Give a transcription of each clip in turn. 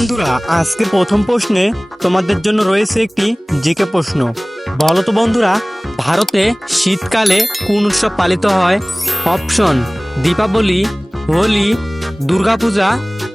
বন্ধুরা, আজকের প্রথম প্রশ্নে তোমাদের জন্য রয়েছে একটি জিকে প্রশ্ন। বলো তো বন্ধুরা, ভারতে শীতকালে কোন উৎসব পালিত হয়? অপশন, দীপাবলি, হোলি, দুর্গাপূজা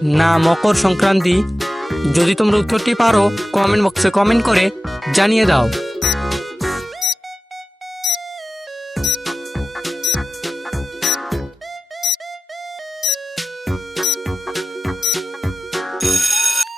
না মকর সংক্রান্তি? যদি তোমরা উত্তরটি পারো কমেন্ট বক্সে কমেন্ট করে জানিয়ে দাও।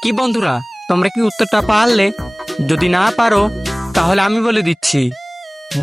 কি বন্ধুরা, তোমরা কি উত্তরটা পারলে? যদি না পারো, তাহলে আমি বলে দিচ্ছি।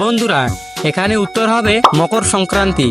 বন্ধুরা, এখানে উত্তর হবে মকর সংক্রান্তি।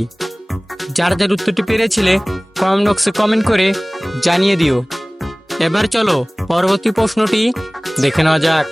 যার যার উত্তরটি পেরেছিলে কমেন্ট বক্সে কমেন্ট করে জানিয়ে দিও। এবার চলো, পরবর্তী প্রশ্নটি দেখে নেওয়া যাক।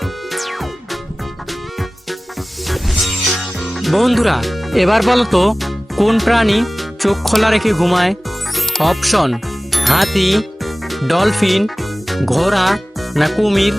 বন্ধুরা, এবার বলো তো, কোন প্রাণী চোখ খোলা রেখে ঘুমায়? অপশন, হাতি, ডলফিন ঘোড়া না কুমির?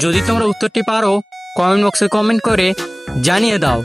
যদি তোমরা উত্তরটি পারো কমেন্ট বক্সে কমেন্ট করে জানিয়ে দাও।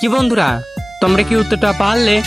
কি বন্ধুরা, তোমরা কি উত্তরটা পারলে?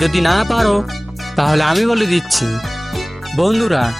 যদি না পারো, তাহলে আমি বলে দিচ্ছি। বন্ধুরা,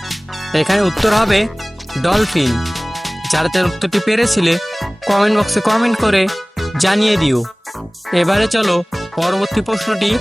এখানে উত্তর হবে ডলফিন। যারা তার উত্তরটি পেরেছিলে কমেন্ট বক্সে কমেন্ট করে জানিয়ে দিও। এবারে চলো পরবর্তী প্রশ্নটি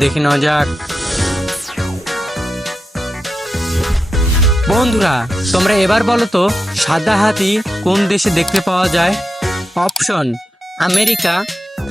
দেখে নেওয়া যাক। বন্ধুরা, তোমরা এবার বলো তো, সাদা হাতি কোন দেশে দেখতে পাওয়া যায়? অপশন আমেরিকা,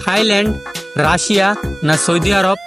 থাইল্যান্ড, রাশিয়া না সৌদি আরব?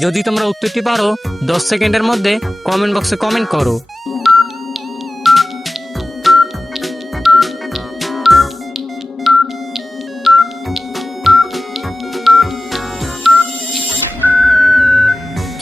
যদি তোমরা উত্তরটি পারো, দশ সেকেন্ডের মধ্যে কমেন্ট বক্সে কমেন্ট করো।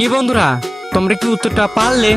কি বন্ধুরা, তোমরা কি উত্তরটা পারলে?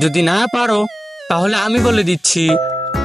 যদি না পারো, তাহলে আমি বলে দিচ্ছি।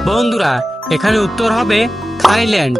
বন্ধুরা, এখানে উত্তর হবে থাইল্যান্ড।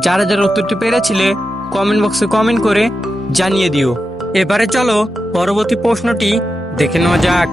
যারা যারা উত্তরটি পেরেছিলে কমেন্ট বক্সে কমেন্ট করে জানিয়ে দিও। এবারে চলো, পরবর্তী প্রশ্নটি দেখে নেওয়া যাক।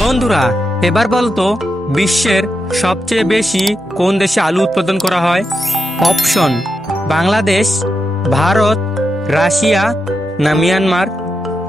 বন্ধুরা, এবার বলতো, বিশ্বের সবচেয়ে বেশি কোন দেশে আলু উৎপাদন করা হয়? অপশন, বাংলাদেশ, ভারত রাশিয়া না মিয়ানমার?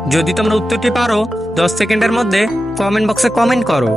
যদি তোমরা উত্তরটি পারো, দশ সেকেন্ডের মধ্যে কমেন্ট বক্সে কমেন্ট করো।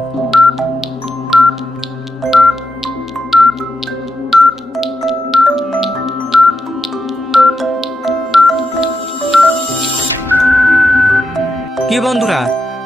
কি বন্ধুরা,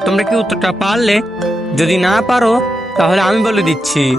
তোমরা কি উত্তরটা পারলে? যদি না পারো, তাহলে আমি বলে দিচ্ছি।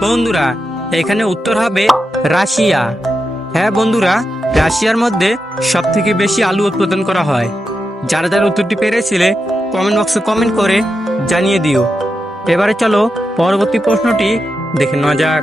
বন্ধুরা, এখানে উত্তর হবে রাশিয়া। হ্যাঁ বন্ধুরা, রাশিয়ার মধ্যে সব থেকে বেশি আলু উৎপাদন করা হয়। যারা যারা উত্তরটি পেরেছিলে কমেন্ট বক্সে কমেন্ট করে জানিয়ে দিও। এবারে চলো পরবর্তী প্রশ্নটি দেখে নেওয়া যাক।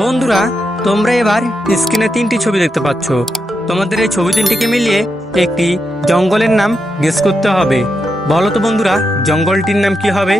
বন্ধুরা, তোমরা এবার স্ক্রিনে তিনটি ছবি দেখতে পাচ্ছ। তোমাদের এই ছবি তিনটিকে মিলিয়ে একটি জঙ্গলের নাম গেস করতে হবে। বলো তো বন্ধুরা, জঙ্গলটির নাম কি হবে?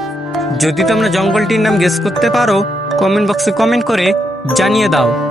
যদি তোমরা জঙ্গলটির নাম গেস করতে পারো কমেন্ট বক্সে কমেন্ট করে জানিয়ে দাও।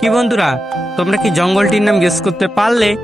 কি বন্ধুরা, তোমরা কি জঙ্গলটির নাম গেস করতে পারলে?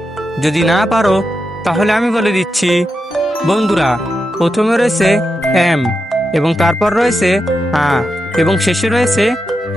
যদি না পারো, তাহলে আমি বলে দিচ্ছি। বন্ধুরা, প্রথমে রয়েছে এম এবং তারপর রয়েছে আ, এবং শেষে রয়েছে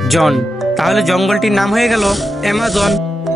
জন। তাহলে জঙ্গলটির নাম হয়ে গেল অ্যামাজন।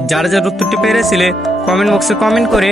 যার যার উত্তরটি পেরেছিলে কমেন্ট বক্সে কমেন্ট করে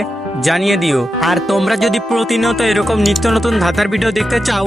জানিয়ে দিও। আর তোমরা যদি প্রতিনিয়ত এরকম নিত্য নতুন ধাঁধার ভিডিও দেখতে চাও,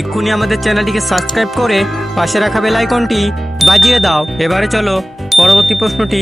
এক্ষুনি আমাদের চ্যানেলটিকে সাবস্ক্রাইব করে পাশে রাখা বেল আইকনটি বাজিয়ে দাও। এবারে চলো পরবর্তী প্রশ্নটি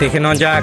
দেখে নেওয়া যাক।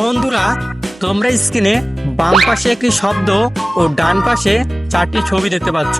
বন্ধুরা, তোমরা স্ক্রিনে বাম পাশে একটি শব্দ ও ডান পাশে চারটি ছবি দেখতে পাচ্ছ।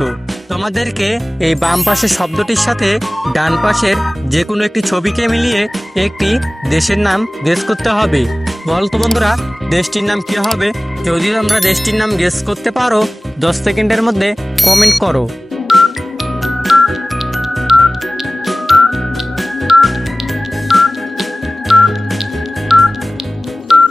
তোমাদেরকে এই বাম পাশের শব্দটির সাথে ডান পাশের যে কোনো একটি ছবিকে মিলিয়ে একটি দেশের নাম গেস করতে হবে। বলতো বন্ধুরা, দেশটির নাম কি হবে? যদি তোমরা দেশটির নাম গেস করতে পারো, দশ সেকেন্ডের মধ্যে কমেন্ট করো।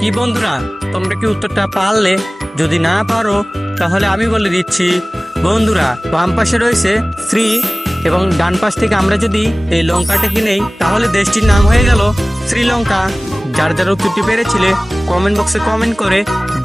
কি বন্ধুরা, তোমরা কি উত্তরটা পারলে? যদি না পারো, তাহলে আমি বলে দিচ্ছি, বন্ধুরা, বাম পাশে রয়েছে শ্রী এবং ডান পাশ থেকে আমরা যদি এই লঙ্কাটাকে নেই, তাহলে দেশটির নাম হয়ে গেল শ্রীলঙ্কা। যার যার উত্তরটি পেরেছিলে কমেন্ট বক্সে কমেন্ট করে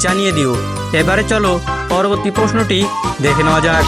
জানিয়ে দিও। এবারে চলো, পরবর্তী প্রশ্নটি দেখে নেওয়া যাক।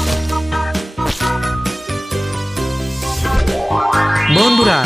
বন্ধুরা,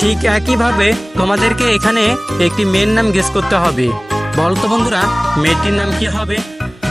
ঠিক একইভাবে তোমাদেরকে এখানে একটি মেয়ের নাম গেস করতে হবে। বলো তো বন্ধুরা, মেয়েটির নাম কি হবে?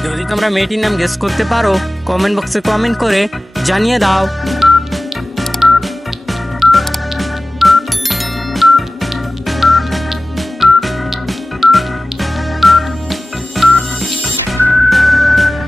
যদি তোমরা মেয়েটির নাম গেস করতে পারো কমেন্ট বক্সে কমেন্ট করে জানিয়ে দাও।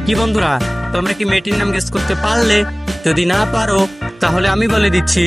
কি বন্ধুরা, তোমরা কি মেয়েটির নাম গেস করতে পারলে? যদি না পারো, তাহলে আমি বলে দিচ্ছি,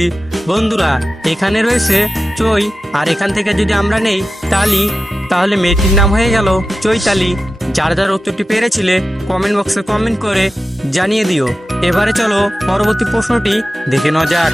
বন্ধুরা, এখানে রয়েছে চই আর এখান থেকে যদি আমরা নেই, তালি, তাহলে মেয়েটির নাম হয়ে গেল চৈতালি। যার যার উত্তরটি পেরেছিলে কমেন্ট বক্সে কমেন্ট করে জানিয়ে দিও। এবারে চলো পরবর্তী প্রশ্নটি দেখে নেওয়া যাক।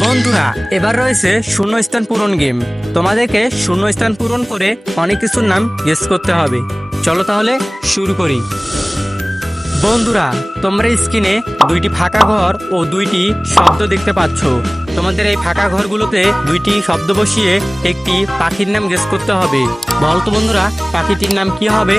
বন্ধুরা, এবার রয়েছে শূন্য স্থান পূরণ গেম তোমাদেরকে শূন্য স্থান পূরণ করে অনেক কিছুর নাম গেস করতে হবে। চলো তাহলে শুরু করি। বন্ধুরা, তোমরা স্ক্রিনে দুইটি ফাঁকা ঘর ও দুইটি শব্দ দেখতে পাচ্ছ। তোমাদের এই ফাঁকা ঘরগুলোতে দুইটি শব্দ বসিয়ে একটি পাখির নাম গেস করতে হবে। বলতো বন্ধুরা, পাখিটির নাম কি হবে?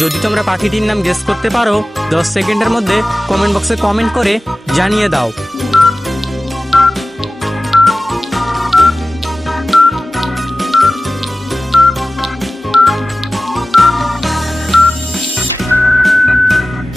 যদি তোমরা পাখিটির নাম গেস করতে পারো, দশ সেকেন্ডের মধ্যে কমেন্ট বক্সে কমেন্ট করে জানিয়ে দাও।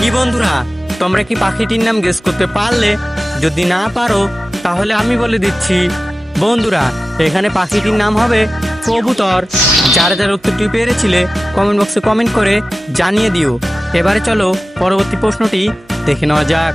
কি বন্ধুরা, তোমরা কি পাখিটির নাম গেস করতে পারলে? যদি না পারো, তাহলে আমি বলে দিচ্ছি। বন্ধুরা, এখানে পাখিটির নাম হবে কবুতর। যারা যারা উত্তরটি পেরেছিলে কমেন্ট বক্সে কমেন্ট করে জানিয়ে দিও। এবারে চলো, পরবর্তী প্রশ্নটি দেখে নেওয়া যাক।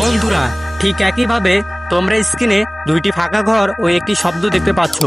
বন্ধুরা, ঠিক একইভাবে তোমরা স্ক্রিনে দুইটি ফাঁকা ঘর ও একটি শব্দ দেখতে পাচ্ছ।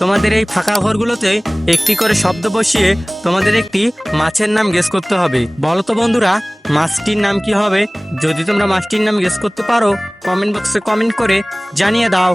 তোমাদের এই ফাঁকা ঘরগুলোতে একটি করে শব্দ বসিয়ে তোমাদের একটি মাছের নাম গেস করতে হবে। বলো তো বন্ধুরা, মাছটির নাম কি হবে? যদি তোমরা মাছটির নাম গেস করতে পারো কমেন্ট বক্সে কমেন্ট করে জানিয়ে দাও।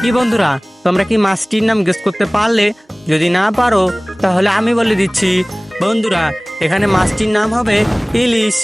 কি বন্ধুরা তোমরা কি মাছটির নাম গেস করতে পারলে? যদি না পারো, তাহলে আমি বলে দিচ্ছি। বন্ধুরা, এখানে মাছটির নাম হবে ইলিশ।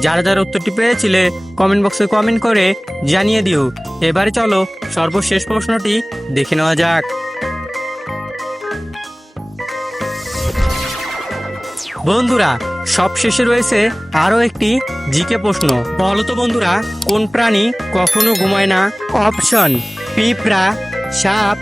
যারা যারা উত্তরটি পেয়েছিলে কমেন্ট বক্সে কমেন্ট করে জানিয়ে দিও। এবারে চলো, সর্বশেষ প্রশ্নটি দেখে নেওয়া যাক। বন্ধুরা, সবশেষে রয়েছে আরও একটি জিকে প্রশ্ন। বলো তো বন্ধুরা, কোন প্রাণী কখনো ঘুমায় না? অপশন পিঁপড়া। সাপ,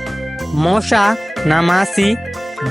মশা, না মাছি।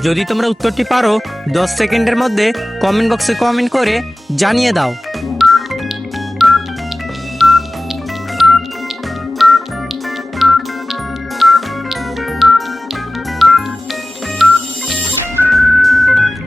যদি তোমরা উত্তরটি পারো, দশ সেকেন্ডের মধ্যে কমেন্ট বক্সে কমেন্ট করে জানিয়ে দাও।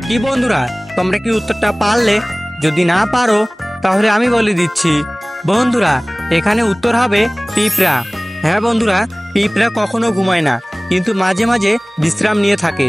কি বন্ধুরা, তোমরা কি উত্তরটা পারলে? যদি না পারো, তাহলে আমি বলে দিচ্ছি। বন্ধুরা, এখানে উত্তর হবে পিঁপড়া। হ্যাঁ বন্ধুরা, পিঁপড়া কখনো ঘুমায় না, কিন্তু মাঝে মাঝে বিশ্রাম নিয়ে থাকে।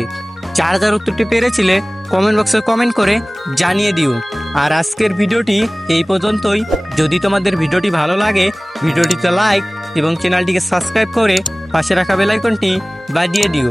চার হাজার উত্তরটি পেরেছিলে কমেন্ট বক্সে কমেন্ট করে জানিয়ে দিও। আর আজকের ভিডিওটি এই পর্যন্তই। যদি তোমাদের ভিডিওটি ভালো লাগে, ভিডিওটিতে লাইক এবং চ্যানেলটিকে সাবস্ক্রাইব করে পাশে রাখা বেলাইকনটি বাজিয়ে দিও।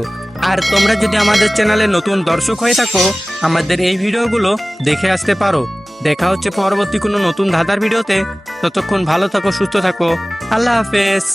আর তোমরা যদি আমাদের চ্যানেলে নতুন দর্শক হয়ে থাকো, আমাদের এই ভিডিওগুলো দেখে আসতে পারো। দেখা হচ্ছে পরবর্তী কোনো নতুন ধাঁধার ভিডিওতে। ততক্ষণ ভালো থাকো, সুস্থ থাকো। আল্লাহ হাফেজ।